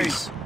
Nice.